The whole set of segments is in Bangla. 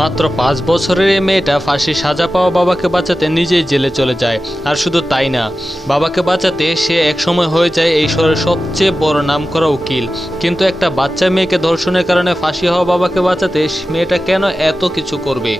মাত্র পাঁচ বছরের এই মেয়েটা ফাঁসি সাজা পাওয়া বাবাকে বাঁচাতে নিজেই জেলে চলে যায়। আর শুধু তাই না, বাবাকে বাঁচাতে সে এক সময় হয়ে যায় এই শহরের সবচেয়ে বড় নাম করা উকিল। কিন্তু একটা বাচ্চা মেয়েকে ধর্ষণের কারণে ফাঁসি হওয়া বাবাকে বাঁচাতে মেয়েটা কেন এত কিছু করবে?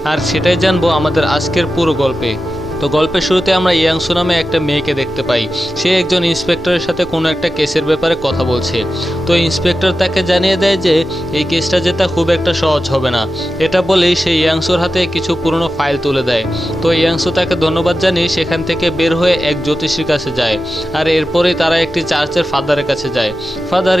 আর সেটাই জানব আমাদের আজকের পুরো গল্পে। তো গল্পের শুরুতে আমরা ইয়াংসু নামে একটা মেয়েকে দেখতে পাই। সে একজন ইন্সপেক্টরের সাথে কোনো একটা কেসের ব্যাপারে কথা বলছে। তো ইন্সপেক্টর তাকে জানিয়ে দেয় যে, এই কেসটা জেতা খুব একটা সহজ হবে না। এটা বলেই সে ইয়াংসুর হাতে কিছু পুরনো ফাইল তুলে দেয়। তো ইয়াংসু তাকে ধন্যবাদ জানিয়ে সেখান থেকে বের হয়ে এক জ্যোতিষীর কাছে যায়। আর এরপরেই তারা একটি চার্চের ফাদারের কাছে যায়। ফাদার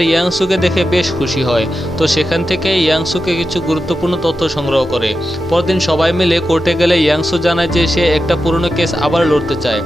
ইয়াংসুকে দেখে বেশ খুশি হয়। তো সেখান থেকে ইয়াংসুকে কিছু গুরুত্বপূর্ণ তথ্য সংগ্রহ করে। পরদিন সবাই মিলে কোর্টে গেলে ইয়াংসু জানায় যে, সে একটা পুরনো কেস আবার লড়তে চায়।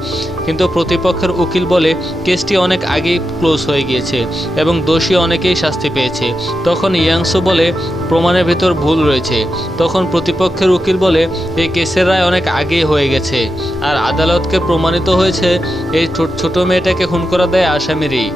কিন্তু প্রতিপক্ষের উকিল বলে, কেসটি অনেক আগেই ক্লোজ হয়ে গিয়েছে এবং দোষী অনেকেই শাস্তি পেয়েছে। তখন ইয়াংসু বলে, প্রমাণের ভেতর ভুল রয়েছে। তখন প্রতিপক্ষের উকিল বলে, এই কেসের রায় অনেক আগেই হয়ে গেছে। আর আদালতকে প্রমাণিত হয়েছে, এই ছোট মেয়েটাকে খুন করা দেয় আসামিরই।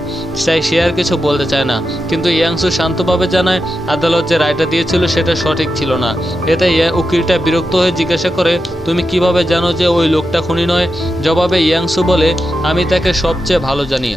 তাই সে আর কিছু বলতে চায় না। কিন্তু ইয়াংসু শান্তভাবে জানায়, আদালত যে রায়টা দিয়েছিল সেটা সঠিক ছিল না। এতে উকিলটা বিরক্ত হয়ে জিজ্ঞাসা করে, তুমি কীভাবে জানো যে ওই লোকটা খুনি নয়। জবাবে ইয়াংসু বলে আমি তাকে সবচেয়ে ভালো জানি।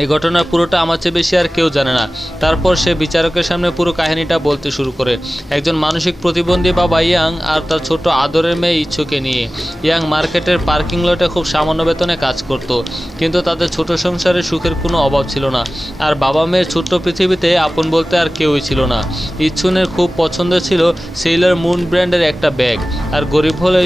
এই ঘটনার পুরোটা আমার চেয়ে বেশি আর কেউ জানে না। তারপর সে বিচারকের সামনে পুরো কাহিনীটা বলতে শুরু করে। একজন মানসিক প্রতিবন্ধী বাবা ইয়াং আর তার ছোট আদরের মেয়ে ইচ্ছুকে নিয়ে। ইয়াং মার্কেটের পার্কিং লটে খুব সামান্য বেতনে কাজ করত, কিন্তু তাদের ছোট সংসারে সুখের কোনো অভাব ছিল না। আর বাবা মেয়ের ছোট্ট পৃথিবীতে আপন বলতে আর কেউই ছিল না। ইচ্ছুনের খুব পছন্দ ছিল সেইলার মুন ব্র্যান্ডের একটা ব্যাগ। আর গরিব হলে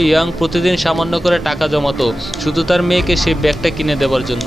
ইয়াং প্রতিদিন সামান্য করে টাকা জমাতো, শুধু তার মেয়েকে সেই ব্যাগটা কিনে দেওয়ার জন্য।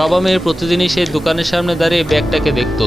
বাবা মেয়ের প্রতিদিনই সেই দোকানের সামনে দাঁড়িয়ে ব্যাগটাকে দেখত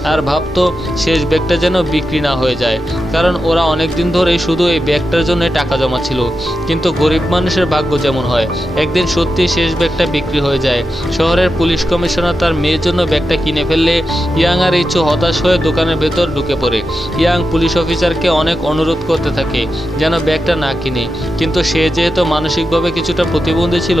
আর ভাবতো শেষ ব্যাগটা যেন বিক্রি না হয়ে যায়। কারণ ওরা অনেক দিন ধরেই শুধু এই ব্যাগটার জন্য টাকা জমা ছিল। কিন্তু গরিব মানুষের ভাগ্য যেমন হয়, একদিন সত্যি শেষ ব্যাগটা বিক্রি হয়ে যায়। শহরের পুলিশ কমিশনার তার মেয়ের জন্য ব্যাগটা কিনে ফেললে ইয়াং আর ইচ্ছু হতাশ হয়ে দোকানের ভেতর ঢুকে পড়ে। ইয়াং পুলিশ অফিসারকে অনেক অনুরোধ করতে থাকে যেন ব্যাগটা না কিনে। কিন্তু সে যেহেতু মানসিকভাবে কিছুটা প্রতিবন্ধী ছিল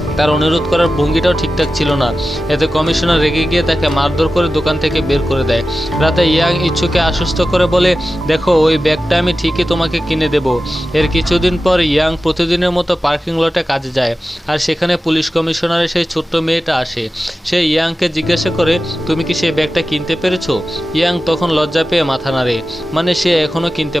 তার অনুরোধ করার ভঙ্গিটাও ঠিকঠাক ছিল না। এতে কমিশনার রেগে গিয়ে তাকে মারধর করে দোকান থেকে বের করে দেয়। রাতে ইয়াং ইচ্ছুকে আশ্বস্ত করে বলে, দেখো, ওই ব্যাগটা আমি ঠিকই তোমাকে কিনে দেব। এর কিছুদিন পর ইয়াং প্রতিদিনের মতো পার্কিং লটে কাজে যায় আর সেখানে পুলিশ কমিশনারের সেই ছোট্ট মেয়েটা আসে। সে ইয়াংকে জিজ্ঞাসা করে, তুমি কি সেই ব্যাগটা কিনতে পেরেছ? ইয়াং তখন লজ্জা পেয়ে মাথা নাড়ে। মানে সে এখনও কিনতে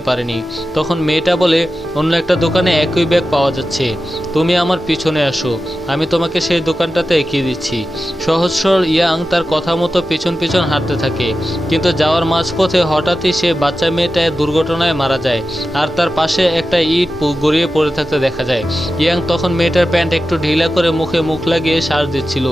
পারেনি। তখন মেয়েটা বলে, অন্য একটা দোকানে একই ব্যাগ পাওয়া যাচ্ছে। তুমি আমার পিছনে আসো। আমি তোমাকে সেই দোকানটাতে এগিয়ে দিচ্ছি। সহজ সরল ইয়াং তার কথা মতো পেছন পেছন হাঁটতে থাকে। কিন্তু যাওয়ার মাঝপথে হঠাৎই সে বাচ্চা মেয়েটা দুর্ঘটনায় মারা যায় আর তার পাশে একটা ইট গড়িয়ে পড়ে থাকতে দেখা যায়। ইয়াং তখন মেয়েটার প্যান্ট একটু ঢিলা করে মুখে মুখ লাগিয়ে শ্বাস দিচ্ছিল,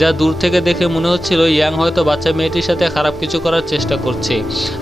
যা দূর থেকে দেখে মনে হচ্ছিল ইয়াং হয়তো বাচ্চা মেয়েটির সাথে খারাপ কিছু করার চেষ্টা করছে।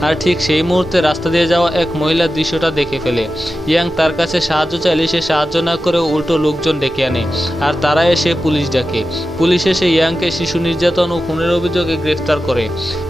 আর ঠিক সেই মুহূর্তে রাস্তা দিয়ে যাওয়া এক মহিলার দৃশ্যটা দেখে ফেলে। ইয়াং তার কাছে সাহায্য চাইলে সে সাহায্য না করে উল্টো লোকজন ডেকে আনে, আর তারা এসে পুলিশ ডাকে। পুলিশ এসে ইয়াংকে শিশু নির্যাতন ও খুনের অভিযোগে গ্রেফতার করে।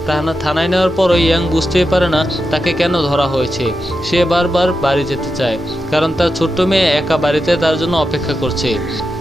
তাহানা থানায় নেওয়ার পরও ইয়াং বুঝতেই পারে না, তাকে কেন ধরা হয়েছে। সে বারবার বাড়ি যেতে চায়, কারণ তার ছোট্ট মেয়ে একা বাড়িতে তার জন্য অপেক্ষা করছে।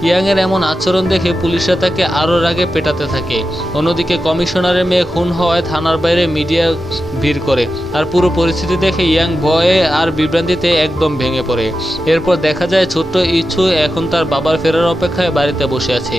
ইয়াংয়ের এমন আচরণ দেখে পুলিশরা তাকে আরও রাগে পেটাতে থাকে। অন্যদিকে কমিশনারের মেয়ে খুন হওয়ায় থানার বাইরে মিডিয়া ভিড় করে আর পুরো পরিস্থিতি দেখে ইয়াং ভয়ে আর বিভ্রান্তিতে একদম ভেঙে পড়ে। এরপর দেখা যায় ছোট্ট ইচ্ছু এখন তার বাবার ফেরার অপেক্ষায় বাড়িতে বসে আছে।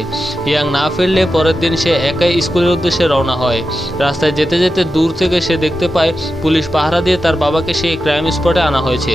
ইয়াং না ফিরলে পরের দিন সে একাই স্কুলের উদ্দেশ্যে রওনা হয়। রাস্তায় যেতে যেতে দূর থেকে সে দেখতে পায়, পুলিশ পাহারা দিয়ে তার বাবাকে সেই ক্রাইম স্পটে আনা হয়েছে।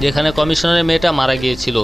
যেখানে কমিশনারের মেয়েটা মারা গিয়েছিল।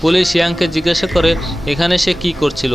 পুলিশ ইয়াংকে জিজ্ঞাসা করে এখানে সে কি করছিল?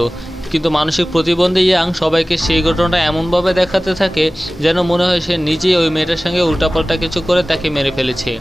কিন্তু মানসিক প্রতিবন্ধী ইয়াং সবাইকে সেই ঘটনাটা এমনভাবে দেখাতে থাকে যেন মনে হয় সে নিজেই ওই মেয়েটার সঙ্গে উল্টাপাল্টা কিছু করে তাকে মেরে ফেলেছে।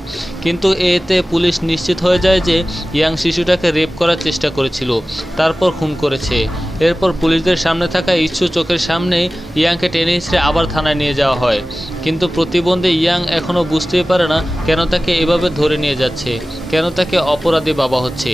কিন্তু এতে পুলিশ নিশ্চিত হয়ে যায় যে ইয়াং শিশুটাকে রেপ করার চেষ্টা করেছিল, তারপর খুন করেছে। এরপর পুলিশদের সামনে থাকা ইচ্ছু চোখের সামনেই ইয়াংকে টেনে হিঁচড়ে আবার থানায় নিয়ে যাওয়া হয়। কিন্তু প্রতিবন্ধী ইয়াং এখনও বুঝতেই পারে না কেন তাকে এভাবে ধরে নিয়ে যাচ্ছে, কেন তাকে অপরাধী বাবা হচ্ছে।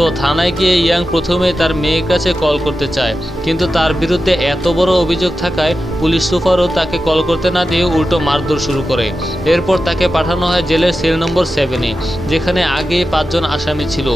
তো থানায় গিয়ে ইয়াং প্রথমে তার মেয়ের কাছে কল করতে চায়। কিন্তু তার বিরুদ্ধে এত বড় অভিযোগ থাকায় পুলিশ সুপারও তাকে কল করতে না দিয়ে উল্টো মারধর শুরু করে। এরপর তাকে পাঠানো হয় জেলের সেল নম্বর সেভেনে, যেখানে আগে পাঁচজন আসামি ছিল।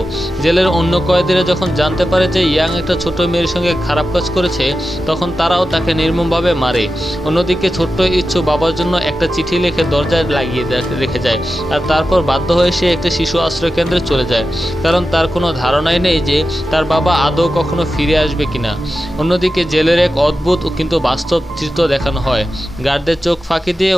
জেলের অন্য কয়েদিরা যখন জানতে পারে যে ইয়াং একটা ছোট মেয়ের সঙ্গে খারাপ কাজ করেছে, তখন তারাও তাকে নির্মমভাবে মারে। অন্যদিকে ছোট্ট ইচ্ছু বাবার জন্য একটা চিঠি লিখে দরজায় লাগিয়ে রেখে যায়। আর তারপর বাধ্য হয়ে সে একটি শিশু আশ্রয় কেন্দ্রে চলে যায়। কারণ তার কোনো ধারণাই নেই যে তার বাবা আদৌ কখনো ফিরে আসবে কিনা। অন্যদিকে জেলের এক অদ্ভুত কিন্তু বাস্তব চিত্র দেখানো হয়। গার্ডদের চোখ ফাঁকি দিয়ে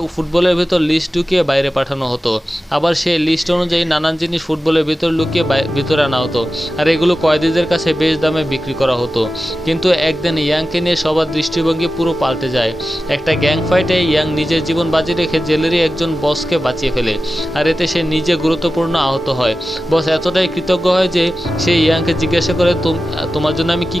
ফুটবলের ভিতর লিস্ট ঢুকিয়ে বাইরে পাঠানো হতো। আবার সেই লিস্ট অনুযায়ী নানান জিনিস ফুটবলের ভিতর লুকিয়ে ভিতরে আনা হতো। আর এগুলো কয়েদিদের কাছে বেশ দামে বিক্রি করা হতো। কিন্তু একদিন ইয়াংকে নিয়ে সবার দৃষ্টিভঙ্গি পুরো পাল্টে যায়। একটা গ্যাং ফাইটে ইয়াং নিজের জীবন বাজি রেখে জেলেরই একজন বসকে বাঁচিয়ে ফেলে। আর এতে সে নিজে গুরুত্বপূর্ণ আহত হয়। বস এতটাই কৃতজ্ঞ হয় যে সে ইয়াংকে জিজ্ঞাসা করে, "তোম- তোমার জন্য আমি কি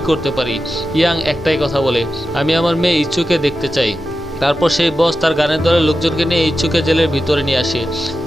করতে পারি? ইয়াং একটাই কথা বলে, আমি আমার মেয়ে ইচ্ছুকে দেখতে চাই। তারপর সেই বস তার গানের দলের লোকজনকে নিয়ে ইচ্ছুকে জেলের ভিতরে নিয়ে আসে।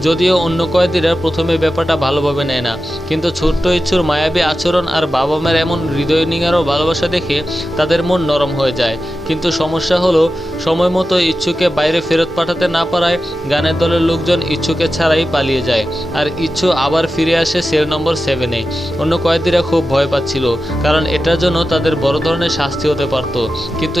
যদিও অন্য কয়েদিরা প্রথমে ব্যাপারটা ভালোভাবে নেয় না, কিন্তু ছোট্ট ইচ্ছুর মায়াবী আচরণ আর বাবা মায়ের এমন হৃদয় নিঙারও ভালোবাসা দেখে তাদের মন নরম হয়ে যায়। কিন্তু সমস্যা হলো, সময় মতো ইচ্ছুকে বাইরে ফেরত পাঠাতে না পারায় গানের দলের লোকজন ইচ্ছুকে ছাড়াই পালিয়ে যায়। আর ইচ্ছু আবার ফিরে আসে সেল নম্বর সেভেনে অন্য কয়েদিরা খুব ভয় পাচ্ছিল, কারণ এটার জন্য তাদের বড় ধরনের শাস্তি হতে পারত। কিন্তু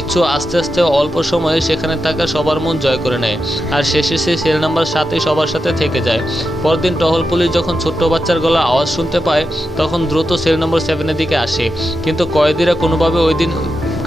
ইচ্ছু আস্তে আস্তে অল্প সময়ে সেখানে থাকা সবার মন জয় করে নেয়। আর শেষে সে সেল নাম্বার সাথে সবার সাথে থেকে যায়। পরদিন টহল পুলিশ যখন ছোট্ট বাচ্চার গলা আওয়াজ শুনতে পায়, তখন দ্রুত সেল নম্বর সেভেনের দিকে আসে। কিন্তু কয়েদিরা কোনোভাবে ওই দিন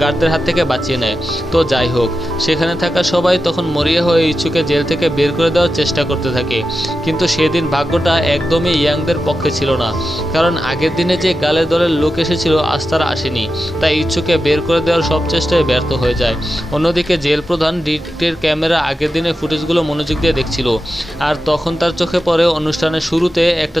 গার্ডদের হাত থেকে বাঁচিয়ে নেয়। তো যাই হোক, সেখানে থাকা সবাই তখন মরিয়া হয়ে ইচ্ছুকে জেল থেকে বের করে দেওয়ার চেষ্টা করতে থাকে। কিন্তু সেদিন ভাগ্যটা একদমই ইয়াংদের পক্ষে ছিল না। কারণ আগের দিনে যে গালের দলের লোক এসেছিল, আজ তারা আসেনি। তাই ইচ্ছুকে বের করে দেওয়ার সব চেষ্টায় ব্যর্থ হয়ে যায়। অন্যদিকে জেল প্রধান ডিটের ক্যামেরা আগের দিনের ফুটেজগুলো মনোযোগ দিয়ে দেখছিল। আর তখন তার চোখে পড়ে অনুষ্ঠানের শুরুতে একটা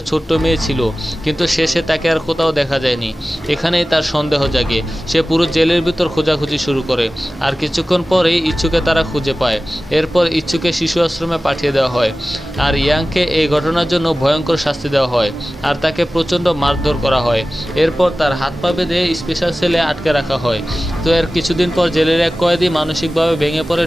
ছোট্ট মেয়ে ছিল। কিন্তু শেষে তাকে আর কোথাও দেখা যায়নি। এখানেই তার সন্দেহ জাগে। সে পুরো জেলের ভিতর খোঁজাখুঁজি শুরু করে। আর কিছুক্ষণ পরেই ইচ্ছুকে তারা খুঁজে পায়। এরপর ইচ্ছুকে শিশু আশ্রমে পাঠিয়ে দেওয়া হয়। আর ইয়াংকে এই ঘটনার জন্য ভয়ঙ্কর শাস্তি দেওয়া হয়। আর তাকে প্রচণ্ড মারধর করা হয়। এরপর তার হাত পা বেঁধে স্পেশাল সেলে আটকে রাখা হয়। তো এর কিছুদিন পর জেলের এক কয়েদি মানসিকভাবে ভেঙে পড়ে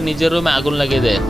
নিজের রুমে আগুন লাগিয়ে দেয়।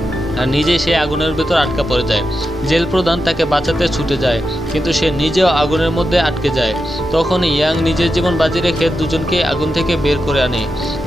আর নিজেই সে আগুনের ভেতর আটকা পড়ে যায়। জেল প্রধান তাকে বাঁচাতে ছুটে যায়, কিন্তু সে নিজেও আগুনের মধ্যে আটকে যায়। তখন ইয়াং নিজের জীবন বাজি রেখে দুজনকে আগুন থেকে বের করে আনে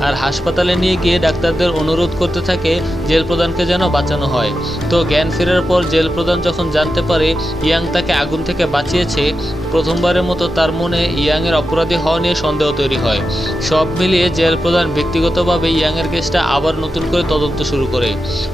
আর হাসপাতালে নিয়ে গিয়ে ডাক্তারদের অনুরোধ করতে থাকে জেল প্রধানকে যেন বাঁচানো হয়। তো জ্ঞান ফেরার পর জেল প্রধান যখন জানতে পারে ইয়াং তাকে আগুন থেকে বাঁচিয়েছে, প্রথমবারের মতো তার মনে ইয়াংয়ের অপরাধী হওয়া নিয়ে সন্দেহ তৈরি হয়। সব মিলিয়ে জেল প্রধান ব্যক্তিগতভাবে ইয়াংয়ের কেসটা আবার নতুন করে তদন্ত শুরু করে।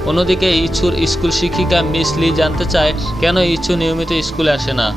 অন্যদিকে ইচ্ছুর স্কুল শিক্ষিকা মিস লি জানতে চায়, কেন ইচ্ছু নিয়মিত স্কুলে আসে না?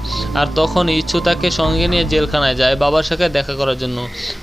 আর তখন ইচ্ছু তাকে সঙ্গে নিয়ে জেলখানায় যায় বাবার সাথে দেখা করার জন্য।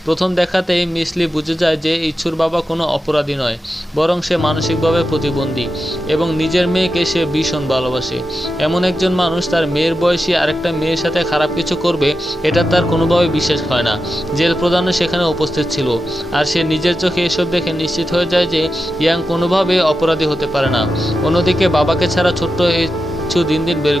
প্রথম দেখাতেই মিস লি বুঝে যায় যে ইচ্ছুর বাবা কোনো অপরাধী নয়, বরং সে মানসিকভাবে প্রতিবন্ধী এবং নিজের মেয়েকে সে ভীষণ ভালোবাসে। এমন একজন মানুষ তার মেয়ের বয়সী আরেকটা মেয়ের সাথে খারাপ কিছু করবে, এটা তার কোনোভাবে বিশ্বাস হয় না। জেল প্রধানও সেখানে উপস্থিত ছিল। আর সে নিজের চোখে এসব দেখে নিশ্চিত হয়ে যায় যে ইয়াং কোনোভাবে অপরাধী হতে পারে না। অন্যদিকে বাবাকে ছাড়া ছোট্ট এই ইচ্ছু দিন দিন বেড়ে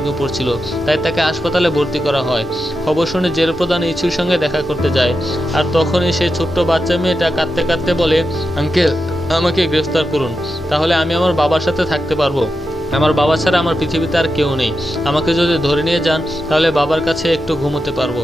পড়ছিল, তাই তাকে হাসপাতালে ভর্তি করা হয়। খবর শুনে জেল প্রধান ইচ্ছুর সঙ্গে দেখা করতে যায়। আর তখনই সেই ছোট্ট বাচ্চা মেয়েটা কাঁদতে কাঁদতে বলে, আঙ্কেল, আমাকে গ্রেফতার করুন। তাহলে আমি আমার বাবার সাথে থাকতে পারব। আমার বাবা ছাড়া আমার পৃথিবীতে আর কেউ নেই। আমাকে যদি ধরে নিয়ে যান, তাহলে বাবার কাছে একটু ঘুমোতে পারব।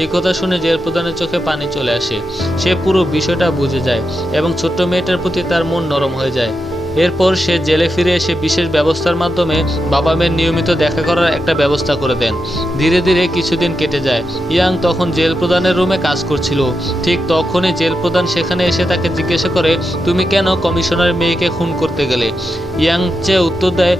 এই কথা শুনে জেল প্রধানের চোখে পানি চলে আসে। সে পুরো বিষয়টা বুঝে যায় এবং ছোট্ট মেয়েটার প্রতি তার মন নরম হয়ে যায়। এরপর সে জেলে ফিরে এসে বিশেষ ব্যবস্থার মাধ্যমে বাবা মেয়ের নিয়মিত দেখা করার একটা ব্যবস্থা করে দেন। ধীরে ধীরে কিছুদিন কেটে যায়। ইয়াং তখন জেল প্রধানের রুমে কাজ করছিল। ঠিক তখনই জেল প্রধান সেখানে এসে তাকে জিজ্ঞাসা করে, তুমি কেন কমিশনার মেয়েকে খুন করতে গেলে? ইয়াং যে উত্তর দেয়,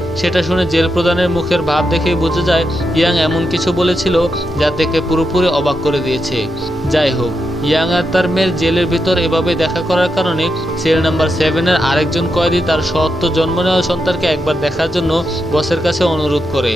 সেটা শুনে জেল প্রধানের মুখের ভাব দেখেই বোঝা যায়, ইয়াং এমন কিছু বলেছিল যা দেখে পুরোপুরি অবাক করে দিয়েছে। যাই হোক ইয়াং আর তার মেয়ের জেলের ভিতর এভাবে দেখা করার কারণে সেল নাম্বার সেভেনের আরেকজন কয়েদি তার সত্য জন্ম নেওয়া সন্তানকে একবার দেখার জন্য বসের কাছে অনুরোধ করে।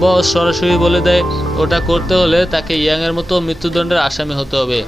বস সরাসরি বলে দেয়, ওটা করতে হলে তাকে ইয়াংয়ের মতো মৃত্যুদণ্ডের আসামি হতে হবে।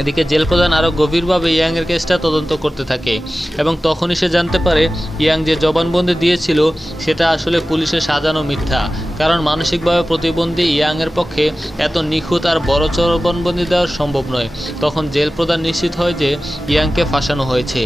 এদিকে জেল প্রধান আরও গভীরভাবে ইয়াংয়ের কেসটা তদন্ত করতে থাকে এবং তখনই সে জানতে পারে ইয়াং যে জবানবন্দি দিয়েছিল সেটা আসলে পুলিশের সাজানো মিথ্যা, কারণ মানসিকভাবে প্রতিবন্ধী ইয়াংয়ের পক্ষে এত নিখুঁত আর বড় জবানবন্দি দেওয়া সম্ভব নয়। তখন জেল প্রধান নিশ্চিত হয় যে ইয়াংকে ফাঁসানো হয়েছে।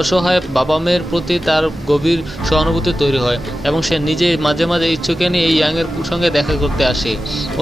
অসহায় বাবা মেয়ের প্রতি তার গভীর সহানুভূতি তৈরি হয় এবং সে নিজে মাঝে মাঝে ইচ্ছুকে নিয়ে ইয়াংয়ের সঙ্গে দেখা করতে আসে।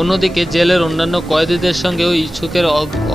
অন্যদিকে জেলের অন্যান্য কয়েদিদের সঙ্গেও ইচ্ছুকের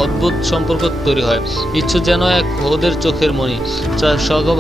অদ্ভুত সম্পর্ক তৈরি হয়। ইচ্ছু যেন এক ওদের চোখের মণি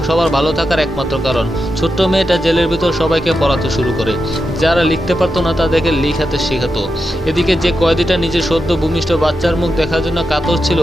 সবার ভালো থাকার একমাত্র কারণ। ছোট্ট মেয়েটা জেলের ভিতর সবাইকে পড়াতে শুরু করে। যারা লিখতে পারতো না, তাদেরকে লিখাতে শেখাতো। এদিকে যে কয়েদিটা নিজের সদ্য ভূমিষ্ঠ বাচ্চার মুখ দেখার জন্য কাতর ছিল,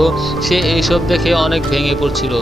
সে এইসব দেখে অনেক ভেঙে পড়ছিল।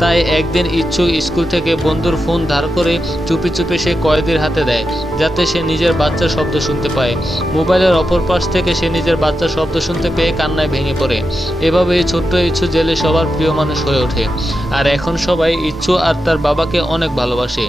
তাই একদিন ইচ্ছুক স্কুল থেকে বন্ধুর ফোন ধার করে চুপি চুপি সে কয়েদির হাতে দেয়, যাতে সে নিজের বাচ্চার শব্দ শুনতে পায়। মোবাইলের অপর পাশ থেকে সে নিজের বাচ্চার শব্দ শুনতে পেয়ে কান্নায় ভেঙে পড়ে। এভাবে এই ছোট্ট ইচ্ছু জেলে সবার প্রিয় মানুষ হয়ে ওঠে। আর এখন সবাই ইচ্ছু আর তার বাবাকে অনেক ভালোবাসে।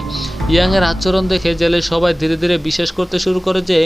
ইয়াংয়ের আচরণ দেখে জেলে সবাই ধীরে ধীরে বিশ্বাস করতে শুরু করে যে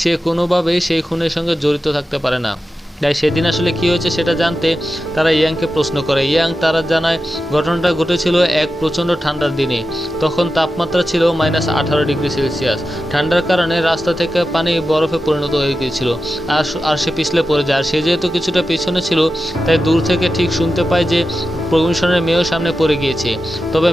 সে কোনোভাবেই সেই খুনের সঙ্গে জড়িত থাকতে পারে না। তাই সেদিন আসলে কি হয়েছে সেটা জানতে তারা ইয়াংকে প্রশ্ন করে। ইয়াং তারা জানায়, ঘটনাটা ঘটেছিল এক প্রচণ্ড ঠান্ডার দিনে। তখন তাপমাত্রা ছিল মাইনাস আঠারো ডিগ্রি সেলসিয়াস। ঠান্ডার কারণে রাস্তা থেকে পানি বরফে পরিণত হয়ে গিয়েছিল। আর আর সে পিছলে পড়ে যায়। আর সে যেহেতু কিছুটা পেছনে ছিল, তাই দূর থেকে ঠিক শুনতে পায় যে প্রমিশনের মেয়েও সামনে পড়ে গিয়েছে। তবে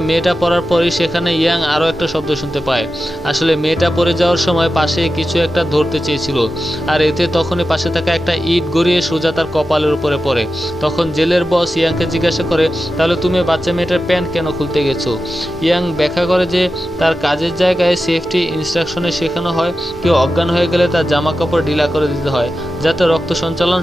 মেয়েটা পড়ার পরেই সেখানে ইয়াং আরও একটা শব্দ শুনতে পায়। আসলে মেয়েটা পড়ে যাওয়ার সময় পাশে কিছু একটা ধরতে চেয়েছিল। আর এতে তখনই পাশে থাকা একটা ইট গড়িয়ে সোজা তার কপালের উপরে পড়ে। তখন জেলের বস ইয়াংকে জিজ্ঞাসা করে, তাহলে তুমি বাচ্চা মেয়েটার প্যান্ট কেন খুলতে গেছো? ইয়াং ব্যাখ্যা করে যে, তার কাজের জায়গায় সেফটি ইনস্ট্রাকশনে শেখানো হয়। কেউ অজ্ঞান হয়ে গেলে তার জামা কাপড় ঢিলা করে দিতে হয়, যাতে রক্ত সঞ্চালন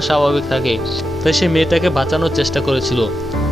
স্বাভাবিক থাকে। তাই সে মেয়েটাকে বাঁচানোর চেষ্টা করেছিল।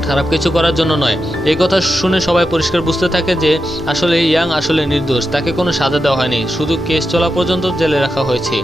খারাপ কিছু করার জন্য নয়। এই কথা শুনে সবাই পরিষ্কার বুঝতে থাকে যে আসলে ইয়াং আসলে নির্দোষ, তাকে কোনো সাজা দেওয়া হয়নি, শুধু কেস চলা পর্যন্ত জেলে রাখা হয়েছে।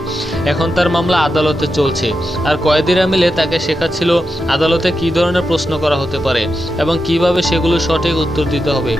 এখন তার মামলা আদালতে চলছে, আর কয়েদিরা মিলে তাকে শেখাচ্ছিল আদালতে কী ধরনের প্রশ্ন করা হতে পারে এবং কীভাবে সেগুলো সঠিক উত্তর দিতে হবে।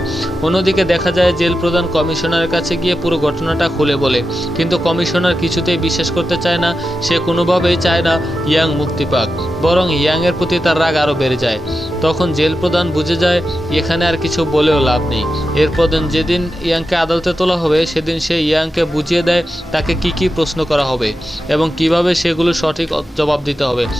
অন্যদিকে দেখা যায় জেল প্রধান কমিশনারের কাছে গিয়ে পুরো ঘটনাটা খুলে বলে, কিন্তু কমিশনার কিছুতেই বিশ্বাস করতে চায় না, সে কোনোভাবেই চায় না ইয়াং মুক্তি পাক, বরং ইয়াংয়ের প্রতি তার রাগ আরও বেড়ে যায়। তখন জেল প্রধান বুঝে যায়, এখানে আর কিছু বলেও লাভ নেই। এরপর দিন যেদিন ইয়াংকে আদালতে তোলা হবে, সেদিন সে ইয়াংকে বুঝিয়ে দেয় তাকে কি কি প্রশ্ন করা হবে এবং কীভাবে সেগুলো সঠিক জবাব দিতে হবে।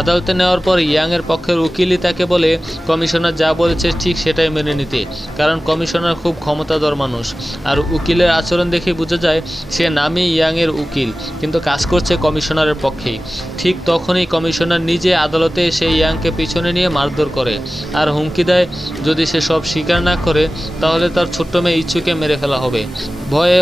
আদালতে নেওয়ার পর ইয়াংয়ের পক্ষের উকিলই তাকে বলে, কমিশনার যা বলেছে ঠিক সেটাই মেনে নিতে। কারণ কমিশনার খুব ক্ষমতাধর মানুষ। আর উকিলের আচরণ দেখে বোঝা যায়, সে নামই ইয়াংয়ের উকিল, কিন্তু কাজ করছে কমিশনারের পক্ষেই। ঠিক তখনই কমিশনার নিজে আদালতে সেই ইয়াংকে পিছনে নিয়ে মারধর করে। আর হুমকি দেয়, যদি সে সব স্বীকার না করে, তাহলে তার ছোট্ট মেয়ে ইচ্ছুকে মেরে ফেলা হবে। ভয়ে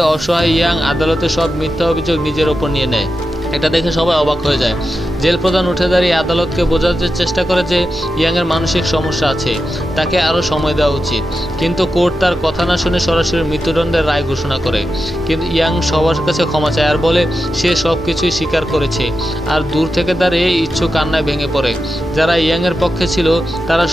অসহায় ইয়াং আদালতে সব মিথ্যা অভিযোগ নিজের ওপর নিয়ে নেয়। এটা দেখে সবাই অবাক হয়ে যায়। জেল প্রধান উঠে দাঁড়িয়ে আদালতকে বোঝাতে চেষ্টা করে যে ইয়াংয়ের মানসিক সমস্যা আছে, তাকে আরও সময় দেওয়া উচিত। কিন্তু কোর্ট তার কথা না শুনে সরাসরি মৃত্যুদণ্ডের রায় ঘোষণা করে। কিন্তু ইয়াং সবার কাছে ক্ষমা চায় আর বলে, সে সব কিছুই স্বীকার করেছে। আর দূর থেকে দাঁড়িয়ে ইচ্ছু কান্নায় ভেঙে পড়ে। যারা ইয়াংয়ের পক্ষে ছিল, তারা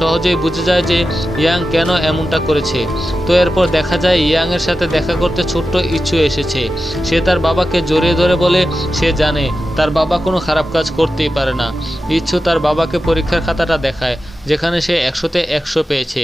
সহজেই বুঝে যায় যে ইয়াং কেন এমনটা করেছে। তো এরপর দেখা যায় ইয়াংয়ের সাথে দেখা করতে ছোট্ট ইচ্ছু এসেছে। সে তার বাবাকে জড়িয়ে ধরে বলে, সে জানে, তার বাবা কোনো খারাপ কাজ করতেই পারে না। ইচ্ছু তার বাবাকে পরীক্ষার খাতাটা দেখায়, যেখানে সে একশোতে একশো পেয়েছে।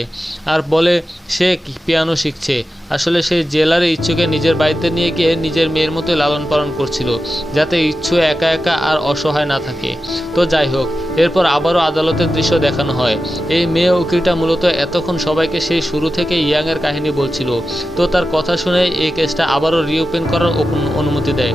আর বলে, সে পিয়ানো শিখছে? আসলে সে জেলারে ইচ্ছুকে নিজের বাড়িতে নিয়ে গিয়ে নিজের মেয়ের মতো লালন পালন করছিল, যাতে ইচ্ছু একা একা আর অসহায় না থাকে। তো যাই হোক এরপর আবারও আদালতের দৃশ্য দেখানো হয়। এই মেয়ে উকিলটা মূলত এতক্ষণ সবাইকে সেই শুরু থেকে ইয়াংয়ের কাহিনী বলছিল। তো তার কথা শুনে এই কেসটা আবারও রিওপেন করার অনুমতি দেয়।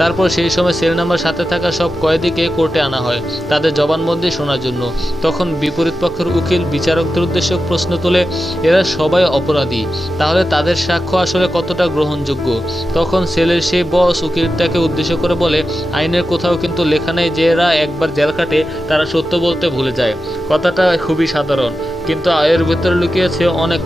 তারপর সেই সময় সেল নাম্বার সাথে থাকা সব কয়েদিকে কোর্টে আনা হয়, তাদের জবানবন্দি শোনার জন্য। তখন বিপরীত পক্ষের উকিল, বিচারকদের উদ্দেশ্যে প্রশ্ন তোলে, এরা সবাই অপরাধী, তাহলে তাদের সাক্ষ্য আসলে কতটা গ্রহণযোগ্য? তখন সেলের সেই বস উকিলটাকে উদ্দেশ্য করে বলে, আইনের কোথাও কিন্তু লেখা নেই যে এরা একবার জেল কাটে, তারা সত্য বলতে ভুলে যায়। কথাটা খুবই সাধারণ, কিন্তু এর ভেতরে লুকিয়েছে অনেক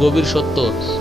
গভীর সত্য।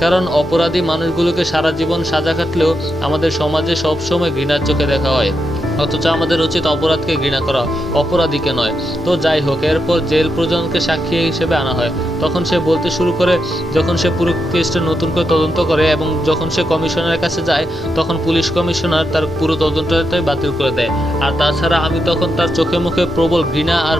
কারণ অপরাধী মানুষগুলোকে সারা জীবন সাজা কাটলেও আমাদের সমাজে সবসময় ঘৃণার চোখে দেখা হয়। অথচ আমাদের উচিত অপরাধকে ঘৃণা করা, অপরাধীকে নয়। তো যাই হোক, এরপর জেল প্রজনকে সাক্ষী হিসেবে আনা হয়। তখন সে বলতে শুরু করে, যখন সে পুরো কেসটা নতুন করে তদন্ত করে এবং যখন সে কমিশনারের কাছে যায়, তখন পুলিশ কমিশনার তার পুরো তদন্তটাই বাতিল করে দেয়। আর তাছাড়া আমি তখন তার চোখে মুখে প্রবল ঘৃণা আর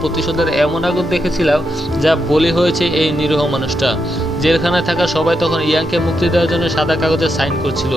প্রতিশোধের এমন আগুন দেখেছিলাম, যা বলি হয়েছে এই নিরীহ মানুষটা। জেলখানায় থাকা সবাই তখন ইয়াংকে মুক্তি দেওয়ার জন্য সাদা কাগজে সাইন করছিল,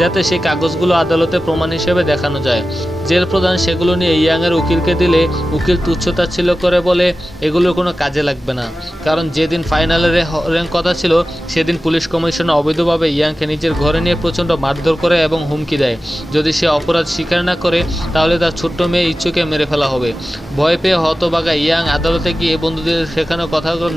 যাতে সেই কাগজগুলো আদালতে প্রমাণ হিসেবে দেখানো যায়। জেল প্রধান সেগুলো নিয়ে ইয়াংয়ের উকিলকে দিলে উকিল তুচ্ছতাচ্ছিল্য করে বলে, এগুলোর কোনো কাজে লাগবে না। কারণ যেদিন ফাইনালের র্যাঙ্ক কথা ছিল, সেদিন পুলিশ কমিশনার অবৈধভাবে ইয়াংকে নিজের ঘরে নিয়ে প্রচণ্ড মারধর করে এবং হুমকি দেয়। যদি সে অপরাধ স্বীকার না করে, তাহলে তার ছোট্ট মেয়ে ইচ্ছুকে মেরে ফেলা হবে। ভয় পেয়ে হতবাগা ইয়াং আদালতে গিয়ে বন্ধুদের সেখানে কথাগুলো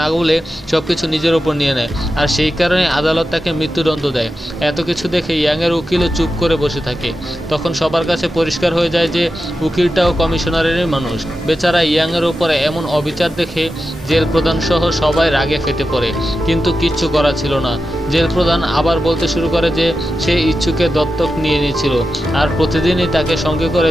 না বলে সব কিছু নিজের ওপর নিয়ে। নেয়। আর সেই কারণে আদালত তাকে মৃত্যুদণ্ড দেয়। এত কিছু দেখে ইয়াংয়ের উকিলও চুপ করে বসে থাকে। তখন সবার কাছে পরিষ্কার হয়ে যায় যে উকিলটাও কমিশনারেরই মানুষ। বেচারা ইয়াংয়ের ওপরে এমন অবিচার দেখে জেল প্রধান সহ সবাই রাগে ফেটে পড়ে। কিন্তু কিচ্ছু করা ছিল না। জেল প্রধান আবার বলতে শুরু করে যে সে ইচ্ছুকে দত্তক নিয়ে নিয়েছিল। আর প্রতিদিনই তাকে সঙ্গে করে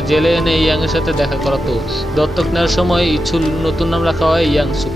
জেলে এনে ইয়াংয়ের সাথে দেখা করাতো। দত্তক নেওয়ার সময় ইচ্ছুর নতুন নাম রাখা হয় ইয়াংসু।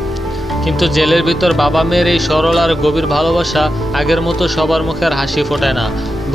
কিন্তু জেলের ভিতর বাবা মেয়ের এই সরল আর গভীর ভালোবাসা আগের মতো সবার মুখের হাসি ফোটায় না।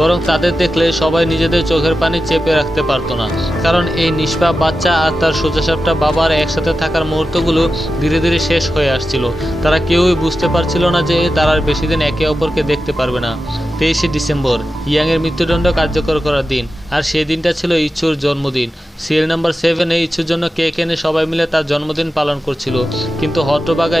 বরং তাদের দেখলে সবাই নিজেদের চোখের পানি চেপে রাখতে পারতো না। কারণ এই নিষ্পাপ বাচ্চা আর তার সোজাসাপটা বাবার একসাথে থাকার মুহূর্তগুলো ধীরে ধীরে শেষ হয়ে আসছিল। তারা কেউই বুঝতে পারছিল না যে তারা আর বেশি দিন একে অপরকে দেখতে পারবে না। তেইশে ডিসেম্বর, ইয়াংয়ের মৃত্যুদণ্ড কার্যকর করার দিন, আর সেই দিনটা ছিল ইচ্ছুর জন্মদিন। সিরিয়াল নাম্বার সেভেনে ইচ্ছুর জন্য কেক এনে সবাই মিলে তার জন্মদিন পালন করছিল। কিন্তু হটবাগা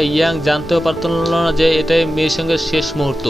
ইয়াং জানতেও পারত না যে এটাই মেয়ের সঙ্গে শেষ মুহূর্ত।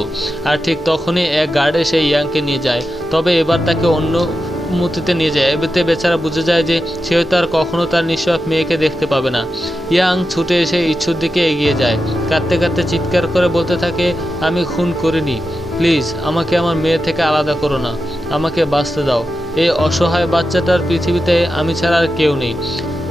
আর ঠিক তখনই এক গার্ডে সেই ইয়াংকে নিয়ে যায়। তবে এবার তাকে অন্য মূর্তিতে নিয়ে যায়। এতে বেচারা বুঝে যায় যে সে হয়তো আর কখনো তার নিঃস্বাপ মেয়েকে দেখতে পাবে না। ইয়াং ছুটে এসে ইচ্ছুর দিকে এগিয়ে যায়। কাঁদতে কাঁদতে চিৎকার করে বলতে থাকে, আমি খুন করিনি। প্লিজ, আমাকে আমার মেয়ে থেকে আলাদা করো না। আমাকে বাঁচতে দাও। এই অসহায় বাচ্চাটার পৃথিবীতে আমি ছাড়া আর কেউ নেই।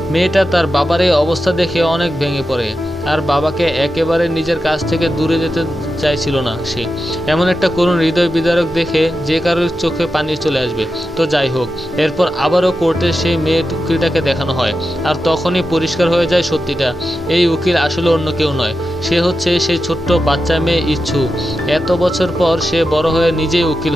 মেয়েটা তার বাবার এই অবস্থা দেখে অনেক ভেঙে পড়ে। আর বাবাকে একেবারে নিজের কাছ থেকে দূরে যেতে চাইছিল না সে। এমন একটা করুণ হৃদয় বিদারক দেখে যে কারোর চোখে পানি চলে আসবে। তো যাই হোক, এরপর আবারও কোর্টে সেই মেয়ে উকিলটাকে দেখানো হয়। আর তখনই পরিষ্কার হয়ে যায় সত্যিটা, এই উকিল আসলে অন্য কেউ নয়। সে হচ্ছে সেই ছোট্ট বাচ্চা মেয়ে ইচ্ছু। এত বছর পর সে বড় হয়ে নিজেই উকিল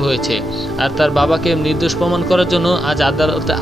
হয়েছে। আর তার বাবাকে নির্দোষ প্রমাণ করার জন্য আজ আদালতে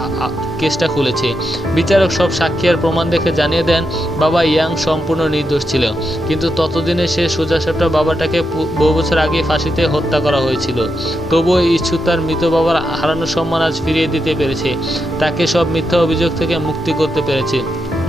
কেসটা খুলেছে। বিচারক সব সাক্ষী প্রমাণ দেখে জানিয়ে দেন, বাবা ইয়াং সম্পূর্ণ নির্দোষ ছিল। কিন্তু ততদিনে সে সোজা সোজাসাপটা বাবাটাকে বহু বছর আগে ফাঁসিতে হত্যা করা হয়েছিল। তবুও ইচ্ছু তার মৃত বাবার হারানো সম্মান আজ ফিরিয়ে দিতে পেরেছে। তাকে সব মিথ্যা অভিযোগ থেকে মুক্তি করতে পেরেছে।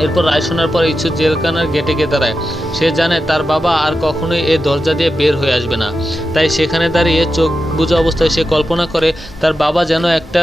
এরপর রায় শোনার পর ইচ্ছু জেলখানার গেটে গিয়ে দাঁড়ায়। সে জানে তার বাবা আর কখনোই এ দরজা দিয়ে বের হয়ে আসবে না। তাই সেখানে দাঁড়িয়ে চোখ বুঝা অবস্থায় সে কল্পনা করে, তার বাবা যেন একটা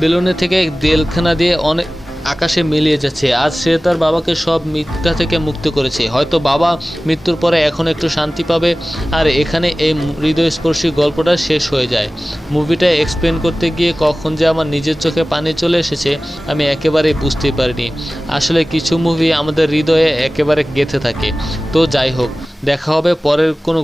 বেলুনে থেকে জেলখানা দিয়ে অনেক আকাশে মিলিয়ে যাচ্ছে। আজ সে তার বাবাকে সব মিথ্যা থেকে মুক্ত করেছে। হয়তো বাবা মৃত্যুর পরে এখন একটু শান্তি পাবে আর এখানে এই হৃদয়স্পর্শী গল্পটা শেষ হয়ে যায়। মুভিটা এক্সপ্লেন করতে গিয়ে কখন যে আমার নিজের চোখে পানি চলে এসেছে, আমি একেবারেই বুঝতে পারিনি। আসলে কিছু মুভি আমাদের হৃদয়ে একেবারে গেঁথে থাকে। তো যাই হোক, দেখা হবে পরের কোনো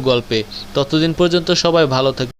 গল্পে। ততদিন পর্যন্ত সবাই ভালো থাকবে